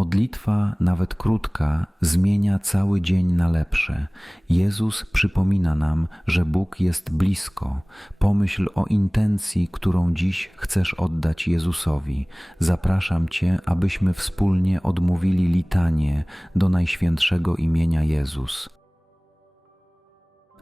Modlitwa, nawet krótka, zmienia cały dzień na lepsze. Jezus przypomina nam, że Bóg jest blisko. Pomyśl o intencji, którą dziś chcesz oddać Jezusowi. Zapraszam Cię, abyśmy wspólnie odmówili litanie do Najświętszego imienia Jezus.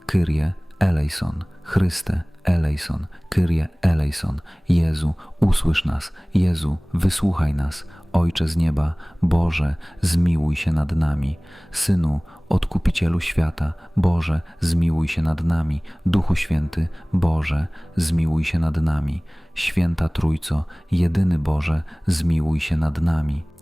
Kyrie eleison, Chryste eleison, Kyrie eleison. Jezu, usłysz nas. Jezu, wysłuchaj nas. Ojcze z nieba, Boże, zmiłuj się nad nami. Synu, Odkupicielu świata, Boże, zmiłuj się nad nami. Duchu Święty, Boże, zmiłuj się nad nami. Święta Trójco, jedyny Boże, zmiłuj się nad nami.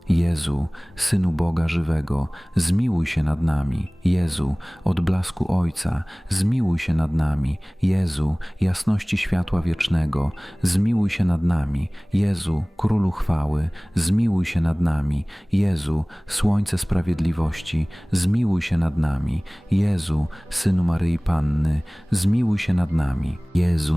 Jezu, Synu Boga żywego, zmiłuj się nad nami. Jezu, odblasku Ojca, zmiłuj się nad nami. Jezu, jasności światła wiecznego, zmiłuj się nad nami. Jezu, Królu chwały, zmiłuj się nad nami. Jezu, Słońce sprawiedliwości, zmiłuj się nad nami. Jezu, Synu Maryi Panny, zmiłuj się nad nami. Jezu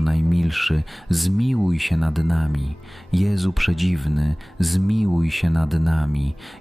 najmilszy, zmiłuj się nad nami. Jezu przedziwny, zmiłuj się nad nami.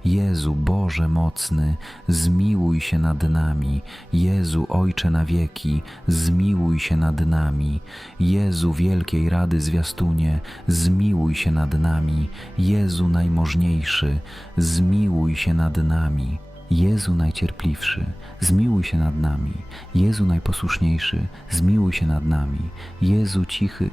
Jezu Boże mocny, zmiłuj się nad nami. Jezu Ojcze na wieki, zmiłuj się nad nami. Jezu Wielkiej Rady Zwiastunie, zmiłuj się nad nami. Jezu Najmożniejszy, zmiłuj się nad nami. Jezu Najcierpliwszy, zmiłuj się nad nami. Jezu Najposłuszniejszy, zmiłuj się nad nami. Jezu Cichy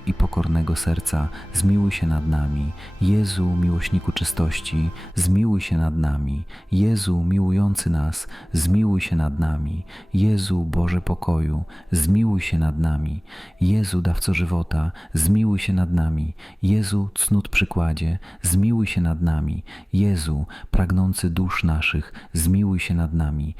i pokornego serca, zmiłuj się nad nami. Jezu Miłośniku czystości, zmiłuj się nad nami. Jezu Miłujący nas, zmiłuj się nad nami. Jezu Boże Pokoju, zmiłuj się nad nami. Jezu Dawco Żywota, zmiłuj się nad nami. Jezu Cnót Przykładzie, zmiłuj się nad nami. Jezu Pragnący dusz naszych, zmiłuj zmiłuj się nad nami.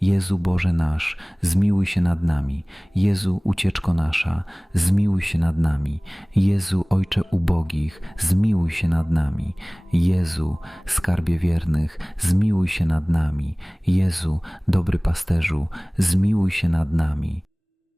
Jezu Boże nasz, zmiłuj się nad nami. Jezu ucieczko nasza, zmiłuj się nad nami. Jezu Ojcze ubogich, zmiłuj się nad nami. Jezu skarbie wiernych, zmiłuj się nad nami. Jezu dobry pasterzu, zmiłuj się nad nami.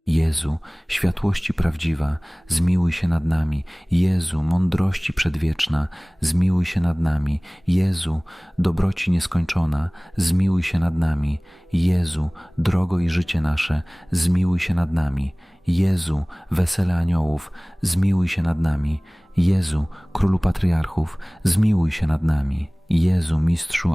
Jezu, światłości prawdziwa, zmiłuj się nad nami. Jezu, mądrości przedwieczna, zmiłuj się nad nami. Jezu, dobroci nieskończona, zmiłuj się nad nami. Jezu, drogo i życie nasze, zmiłuj się nad nami. Jezu, wesele aniołów, zmiłuj się nad nami. Jezu, królu patriarchów, zmiłuj się nad nami. Jezu, mistrzu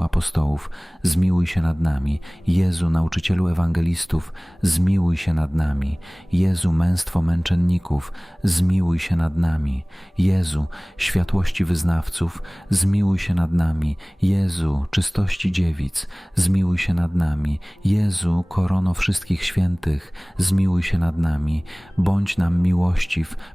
apostołów, zmiłuj się nad nami. Jezu, nauczycielu ewangelistów, zmiłuj się nad nami. Jezu, męstwo męczenników, zmiłuj się nad nami. Jezu, światłości wyznawców, zmiłuj się nad nami. Jezu, czystości dziewic, zmiłuj się nad nami. Jezu, korono wszystkich świętych, zmiłuj się nad nami. Bądź nam miłościw,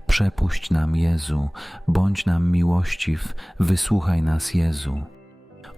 przepuść nam Jezu. Bądź nam miłościw, wysłuchaj nas Jezu.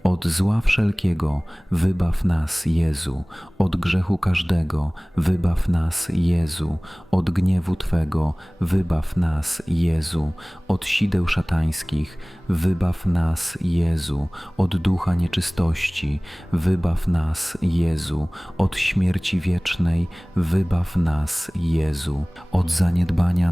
Od zła wszelkiego wybaw nas, Jezu, od grzechu każdego wybaw nas, Jezu, od gniewu Twego wybaw nas, Jezu, od sideł szatańskich wybaw nas, Jezu, od ducha nieczystości wybaw nas, Jezu, od śmierci wiecznej wybaw nas, Jezu, od zaniedbania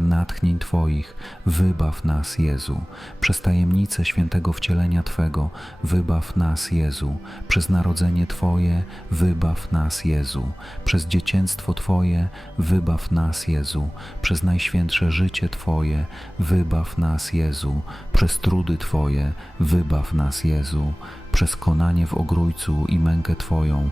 natchnień Twoich wybaw nas, Jezu, przez tajemnicę świętego wcielenia Twego wybaw nas, Jezu, przez narodzenie Twoje wybaw nas, Jezu, przez dziecięctwo Twoje wybaw nas, Jezu, przez najświętsze życie Twoje wybaw nas, Jezu, przez trudy Twoje wybaw nas, Jezu, przez konanie w ogrójcu i mękę Twoją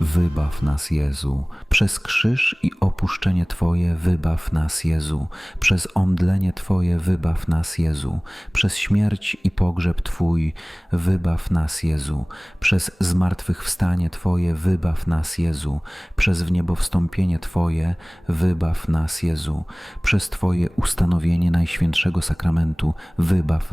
wybaw nas, Jezu. Przez krzyż i opuszczenie Twoje wybaw nas, Jezu. Przez omdlenie Twoje wybaw nas, Jezu. Przez śmierć i pogrzeb Twój wybaw nas, Jezu. Przez zmartwychwstanie Twoje wybaw nas, Jezu. Przez wniebowstąpienie Twoje wybaw nas, Jezu. Przez Twoje ustanowienie Najświętszego Sakramentu wybaw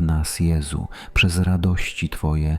nas, Jezu. Przez radości Twoje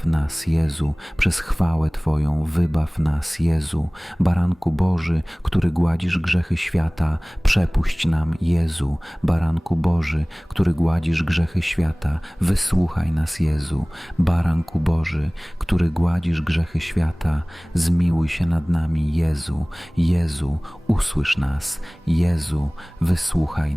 wybaw nas, Jezu, przez chwałę Twoją wybaw nas, Jezu. Baranku Boży, który gładzisz grzechy świata, przepuść nam, Jezu. Baranku Boży, który gładzisz grzechy świata, wysłuchaj nas, Jezu. Baranku Boży, który gładzisz grzechy świata, zmiłuj się nad nami, Jezu. Jezu, usłysz nas, Jezu, wysłuchaj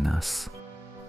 nas.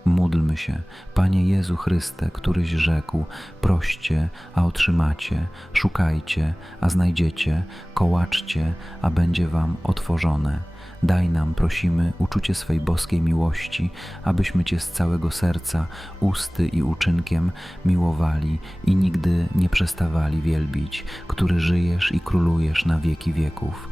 Módlmy się, Panie Jezu Chryste, któryś rzekł: Proście, a otrzymacie, szukajcie, a znajdziecie, kołaczcie, a będzie wam otworzone. Daj nam, prosimy, uczucie swej boskiej miłości, abyśmy Cię z całego serca, usty i uczynkiem miłowali i nigdy nie przestawali wielbić, który żyjesz i królujesz na wieki wieków.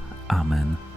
Amen.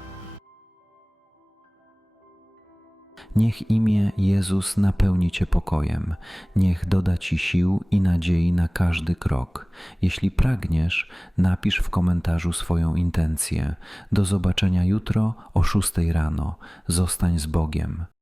Niech imię Jezus napełni Cię pokojem, niech doda Ci sił i nadziei na każdy krok. Jeśli pragniesz, napisz w komentarzu swoją intencję. Do zobaczenia jutro o 6 rano. Zostań z Bogiem.